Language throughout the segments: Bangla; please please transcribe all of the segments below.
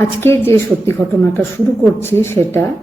আজকে যে সত্যি ঘটনাটা শুরু করছি সেটা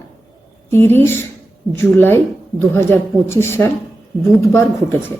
তিরিশ জুলাই দু পঁচিশ সাল বুধবার ঘটেছে।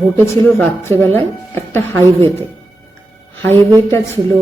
ঘটেছিল রাত্রেবেলায় একটা হাইওয়েতে। হাইওয়েটা ছিল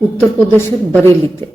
উত্তরপ্রদেশের বরেলিতে।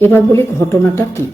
এবার বলি ঘটনাটা কি?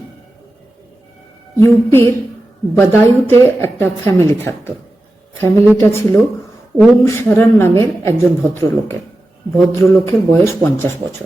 ইউপির বদায়ুতে একটা ফ্যামিলি থাকতো। ফ্যামিলিটা ছিল ওম শরণ নামের একজন ভদ্রলোকের। ভদ্রলোকের বয়স পঞ্চাশ বছর।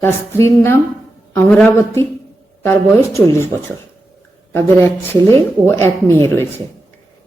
তার স্ত্রীর নাম অমরাবতী, তার বয়স চল্লিশ বছর। তাদের এক ছেলে ও এক মেয়ে রয়েছে।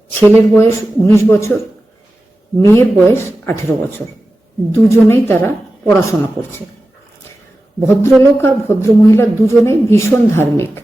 ছেলের বয়স উনিশ বছর, মেয়ের বয়স আঠেরো বছর। দুজনেই তারা পড়াশোনা করছে। ভদ্রলোক আর ভদ্রমহিলা দুজনেই ভীষণ ধার্মিক।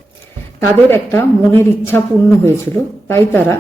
তাদের একটা মনের ইচ্ছা পূর্ণ হয়েছিল, তাই তারা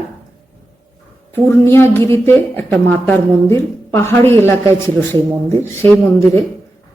পূর্ণিয়াগিরিতে একটা মাতার মন্দির, পাহাড়ি এলাকায় ছিল সেই মন্দির, সেই মন্দিরে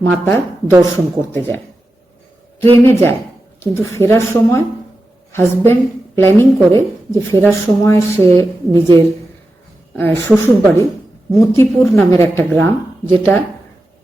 মাতার দর্শন করতে যায়। ট্রেনে যায়, কিন্তু ফেরার সময় হাজব্যান্ড প্ল্যানিং করে যে ফেরার সময় সে নিজের শ্বশুর বাড়ি মতিপুর নামের একটা গ্রাম, যেটা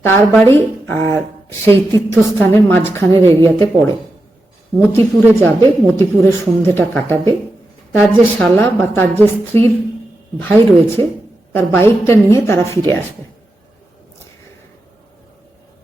তার বাড়ি আর সেই তীর্থস্থানের মাঝখানের এরিয়াতে পড়ে। মতিপুরে যাবে, মতিপুরে সন্ধেটা কাটাবে। তার যে শালা বা তার যে স্ত্রীর ভাই রয়েছে, তার বাইকটা নিয়ে তারা ফিরে আসবে।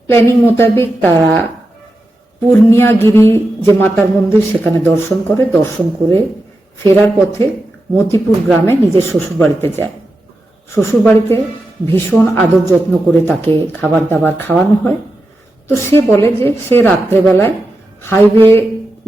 প্ল্যানিং মোতাবেক তারা পূর্ণিয়াগিরি যে মাতার মন্দির, সেখানে দর্শন করে দর্শন করে ফেরার পথে মতিপুর গ্রামে নিজের শ্বশুরবাড়িতে যায়। শ্বশুরবাড়িতে ভীষণ আদর যত্ন করে তাকে খাবার দাবার খাওয়ানো হয়। তো সে বলে যে সে রাত্রেবেলায় হাইওয়ে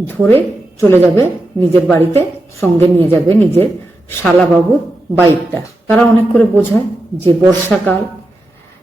ধরে চলে যাবে নিজের বাড়িতে, সঙ্গে নিয়ে যাবে নিজের শালাবাবুর বাইকটা। তারা অনেক করে বোঝায় যে বর্ষাকাল,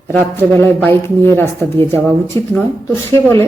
রাত্রেবেলায় বাইক নিয়ে রাস্তা দিয়ে যাওয়া উচিত নয়। তো সে বলে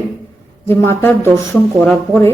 যে মাতার দর্শন করার পরে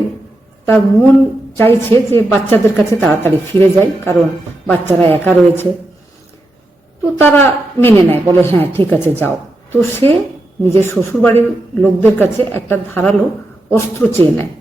তার মন চাইছে যে বাচ্চাদের কাছে তাড়াতাড়ি ফিরে যায় কারণ বাচ্চারা একা রয়েছে। তো তারা মেনে নেয়, বলে হ্যাঁ ঠিক আছে, যাও। তো সে নিজের শ্বশুরবাড়ির লোকদের কাছে একটা ধারালো অস্ত্র চেয়ে নেয়।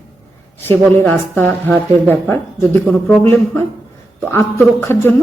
সে বলে, রাস্তাঘাটের ব্যাপার, যদি কোনো প্রবলেম হয়, তো আত্মরক্ষার জন্য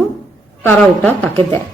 তারা ওটা তাকে দেয়।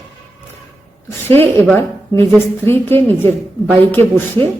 সে এবার নিজের স্ত্রীকে, নিজের বাইকে বসিয়ে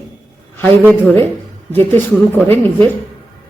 হাইওয়ে ধরে যেতে শুরু করে নিজের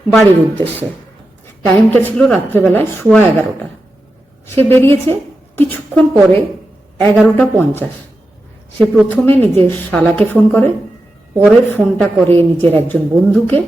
বাড়ির উদ্দেশ্যে। টাইমটা ছিল রাত্রেবেলায় সোয়া এগারোটা। সে বেরিয়েছে কিছুক্ষণ পরে এগারোটা পঞ্চাশ। সে প্রথমে নিজের শালাকে ফোন করে পরের ফোনটা করে নিজের একজন বন্ধুকে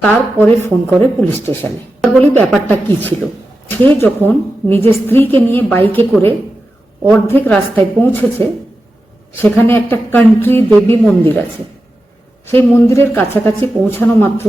তারপরে ফোন করে পুলিশ স্টেশনে। বলি, ব্যাপারটা কি ছিল? সে যখন নিজের স্ত্রীকে নিয়ে বাইকে করে অর্ধেক রাস্তায় পৌঁছেছে, সেখানে একটা কান্ট্রি দেবী মন্দির আছে। সেই মন্দিরের কাছাকাছি পৌঁছানো মাত্র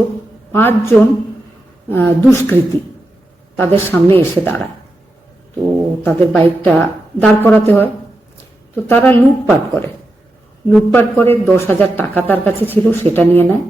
পাঁচজন দুষ্কৃতী তাদের সামনে এসে দাঁড়ায়। তো তাদের বাইকটা দাঁড় করাতে হয়। তো তারা লুটপাট করে। লুটপাট করে দশ হাজার টাকা তার কাছে ছিল, সেটা নিয়ে নেয়।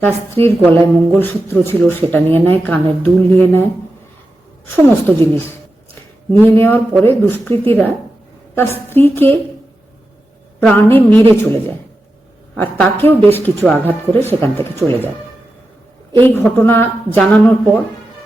তার স্ত্রীর গলায় মঙ্গলসূত্র ছিল, সেটা নিয়ে নেয়, কানের দুল নিয়ে নেয়। সমস্ত জিনিস। নিয়ে নেওয়ার পরে দুষ্কৃতীরা তার স্ত্রীকে প্রাণে মেরে চলে যায় আর তাকেও বেশ কিছু আঘাত করে সেখান থেকে চলে যায়। এই ঘটনা জানানোর পর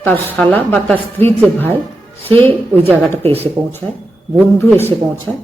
তার শালা বা তার স্ত্রীর যে ভাই, সে ওই জায়গাটাতে এসে পৌঁছায়, বন্ধু এসে পৌঁছায়,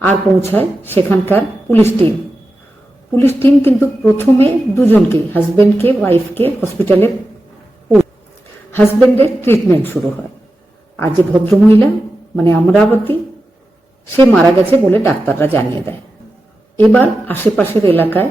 আর পৌঁছায় সেখানকার পুলিশ টিম। পুলিশ টিম কিন্তু প্রথমে দুজনকে হাজব্যান্ডকে ওয়াইফকে হসপিটালে হাজব্যান্ডের ট্রিটমেন্ট শুরু হয়। আর যে ভদ্রমহিলা মানে অমরাবতী, সে মারা গেছে বলে ডাক্তাররা জানিয়ে দেয়। এবার আশেপাশের এলাকায়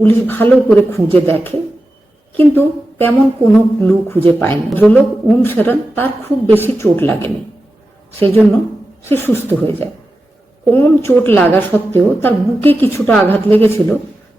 পুলিশ ভালো করে খুঁজে দেখে, কিন্তু তেমন কোনো ক্লু খুঁজে পায়নি। ভদ্রলোক উম শরণ তার খুব বেশি চোট লাগেনি। সেই জন্য সে সুস্থ হয়ে যায়। কম চোট লাগা সত্ত্বেও তার বুকে কিছুটা আঘাত লেগেছিল,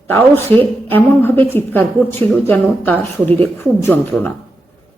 তাও সে এমনভাবে চিৎকার করছিল যেন তার শরীরে খুব যন্ত্রণা।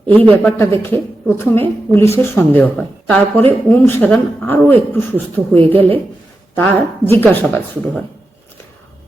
এই ব্যাপারটা দেখে প্রথমে পুলিশের সন্দেহ হয়। তারপরে ওম শরণ আরও একটু সুস্থ হয়ে গেলে তার জিজ্ঞাসাবাদ শুরু হয়।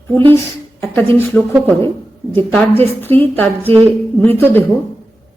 পুলিশ একটা জিনিস লক্ষ্য করে যে তার যে স্ত্রী, তার যে মৃতদেহ,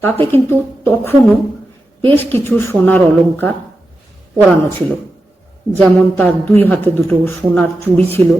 তাতে কিন্তু তখনও বেশ কিছু সোনার অলঙ্কার পরানো ছিল। যেমন তার দুই হাতে দুটো সোনার চুড়ি ছিল,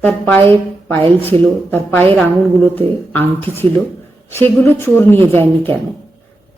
তার পায়ে পায়েল ছিল, তার পায়ের আঙুলগুলোতে আংটি ছিল। সেগুলো চোর নিয়ে যায়নি কেন?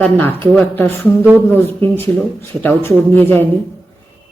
তার নাকেও একটা সুন্দর নোজপিন ছিল, সেটাও চোর নিয়ে যায়নি।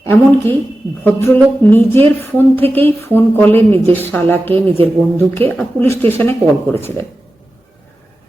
এমনকি ভদ্রলোক নিজের ফোন থেকেই ফোন কলে নিজের শালাকে, নিজের বন্ধুকে আর পুলিশ স্টেশনে কল করেছিলেন।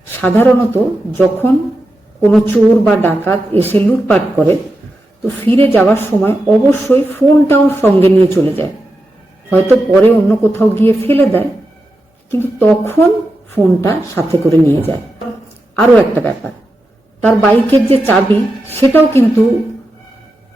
সাধারণত যখন কোনো চোর বা ডাকাত এসে লুটপাট করে, তো ফিরে যাওয়ার সময় অবশ্যই ফোনটাও সঙ্গে নিয়ে চলে যায়। হয়তো পরে অন্য কোথাও গিয়ে ফেলে দেয়, কিন্তু তখন ফোনটা সাথে করে নিয়ে যায়। আরও একটা ব্যাপার তার বাইকের যে চাবি, সেটাও কিন্তু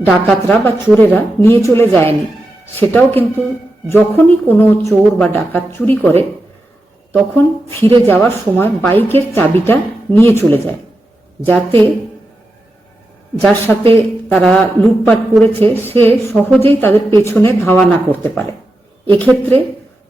ডাকাতরা বা চোরেরা নিয়ে চলে যায়নি। সেটাও কিন্তু যখনই কোনো চোর বা ডাকাত চুরি করে, তখন ফিরে যাওয়ার সময় বাইকের চাবিটা নিয়ে চলে যায়। যাতে, যার সাথে তারা লুটপাট করেছে, সে সহজেই তাদের পেছনে ধাওয়া না করতে পারে। এক্ষেত্রে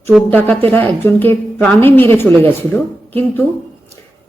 চোর ডাকাতেরা একজনকে প্রাণে মেরে চলে গেছিল, কিন্তু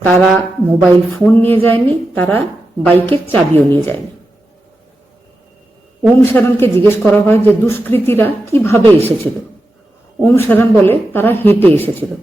তারা মোবাইল ফোন নিয়ে যায়নি, তারা বাইকের চাবিও নিয়ে যায়নি। ওম সারণকে জিজ্ঞেস করা হয় যে দুষ্কৃতীরা কীভাবে এসেছিল? ওম সারণ বলে, তারা হেঁটে এসেছিল।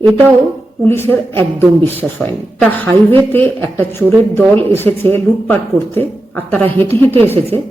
এটাও পুলিশের একদম বিশ্বাস হয়নি। একটা হাইওয়েতে একটা চোরের দল এসেছে লুটপাট করতে, আর তারা হেঁটে হেঁটে এসেছে।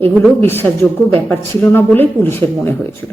এগুলো বিশ্বাসযোগ্য ব্যাপার ছিল না বলে পুলিশের মনে হয়েছিল।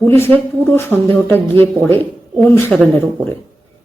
পুলিশের পুরো সন্দেহটা গিয়ে পড়ে ওম সারণের ওপরে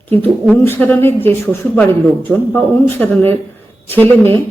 কিন্তু ওম সারণের যে শ্বশুরবাড়ির লোকজন বা ওম সারণের ছেলে মেয়ে,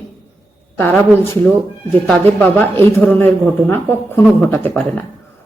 তারা বলছিল যে তাদের বাবা এই ধরনের ঘটনা কখনো ঘটাতে পারে না।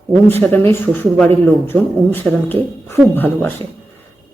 ওম সারণের শ্বশুরবাড়ির লোকজন ওম সারণকে খুব ভালোবাসে।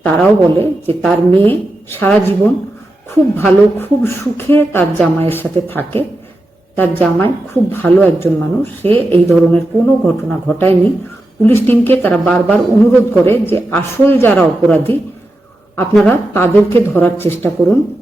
তারাও বলে যে তার মেয়ে সারা জীবন খুব ভালো, খুব সুখে তার জামাইয়ের সাথে থাকে। তার জামাই খুব ভালো একজন মানুষ। সে এই ধরনের কোনো ঘটনা ঘটায়নি। পুলিশ টিমকে তারা বারবার অনুরোধ করে যে আসল যারা অপরাধী আপনারা তাদেরকে ধরার চেষ্টা করুন।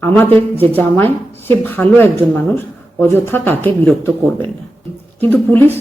আমাদের যে জামাই, সে ভালো একজন মানুষ, অযথা তাকে বিরক্ত করবেন না। কিন্তু পুলিশ,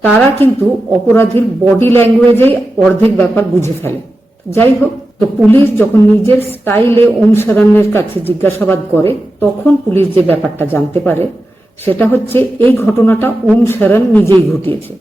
তারা কিন্তু অপরাধীর বডি ল্যাঙ্গুয়েজেই অর্ধেক ব্যাপার বুঝে ফেলে। যাই হোক, তো পুলিশ যখন নিজের স্টাইলে ওম সারানের কাছে জিজ্ঞাসাবাদ করে, তখন পুলিশ যে ব্যাপারটা জানতে পারে, সেটা হচ্ছে এই ঘটনাটা সারান নিজেই ঘটিয়েছে।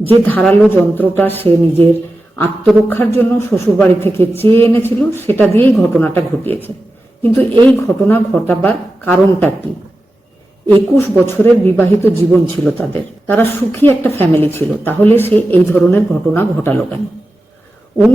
যে ধারালো যন্ত্রটা সে নিজের আত্মরক্ষার জন্য শ্বশুরবাড়ি থেকে চেয়ে এনেছিল, সেটা দিয়েই ঘটনাটা ঘটিয়েছে। কিন্তু এই ঘটনা ঘটাবার কারণটা কি? একুশ বছরের বিবাহিত জীবন ছিল তাদের। তারা সুখী একটা ফ্যামিলি ছিল, তাহলে সে এই ধরনের ঘটনা ঘটালো কেন?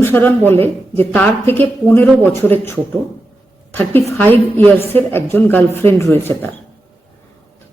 সারান বলে যে তার থেকে পনেরো বছরের ছোট থার্টি ফাইভ ইয়ার্সের একজন গার্লফ্রেন্ড রয়েছে তার।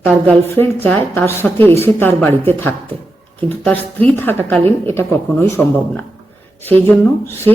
তার গার্লফ্রেন্ড চায় তার সাথে এসে তার বাড়িতে থাকতে, কিন্তু তার স্ত্রী থাকাকালীন এটা কখনোই সম্ভব না। সেই জন্য সে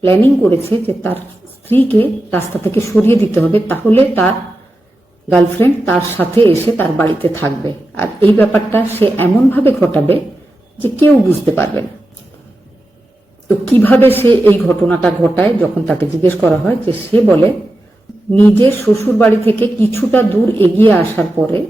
প্ল্যানিং করেছে যে তার স্ত্রীকে রাস্তা থেকে সরিয়ে দিতে হবে তাহলে তার গার্লফ্রেন্ড তার সাথে এসে তার বাড়িতে থাকবে। আর এই ব্যাপারটা সে এমনভাবে ঘটাবে যে কেউ বুঝতে পারবে না। তো কীভাবে সে এই ঘটনাটা ঘটায় যখন তাকে জিজ্ঞেস করা হয় যে সে বলে, নিজের শ্বশুর বাড়ি থেকে কিছুটা দূর এগিয়ে আসার পরে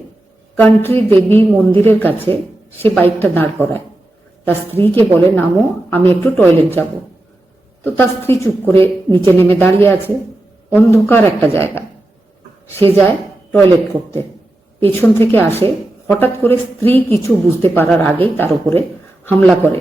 কান্ট্রি দেবী মন্দিরের কাছে সে বাইকটা দাঁড় করায়। তার স্ত্রীকে বলে, নামো, আমি একটু টয়লেট যাব। তো তার স্ত্রী চুপ করে নিচে নেমে দাঁড়িয়ে আছে, অন্ধকার একটা জায়গা সে যায় টয়লেট করতে। পেছন থেকে আসে, হঠাৎ করে স্ত্রী কিছু বুঝতে পারার আগেই তার উপরে হামলা করে।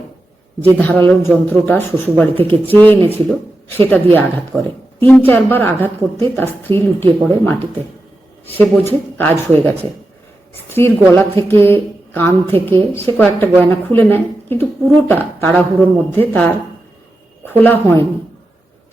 যে ধারালোর যন্ত্রটা শ্বশুরবাড়ি থেকে চেয়ে এনেছিল, সেটা দিয়ে আঘাত করে। তিন চারবার আঘাত করতে তার স্ত্রী লুটিয়ে পড়ে মাটিতে। সে বোঝে কাজ হয়ে গেছে। স্ত্রীর গলা থেকে কান থেকে সে কয়েকটা গয়না খুলে নেয়, কিন্তু পুরোটা তাড়াহুড়োর মধ্যে তার খোলা হয়নি।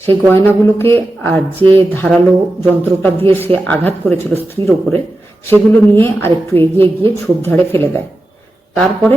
সেই গয়নাগুলোকে আর যে ধারালো যন্ত্রটা দিয়ে সে আঘাত করেছিল স্ত্রীর ওপরে, সেগুলো নিয়ে আর একটু এগিয়ে গিয়ে ঝোপঝাড়ে ফেলে দেয়। তারপরে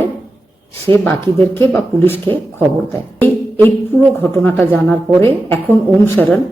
সে বাকিদেরকে বা পুলিশকে খবর দেয়। এই এই পুরো ঘটনাটা জানার পরে এখন ওম শরণ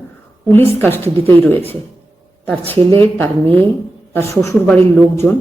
পুলিশ কাস্টডিতেই রয়েছে। তার ছেলে, তার মেয়ে, তার শ্বশুর বাড়ির লোকজন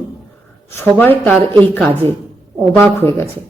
সবাই তার এই কাজে অবাক হয়ে গেছে।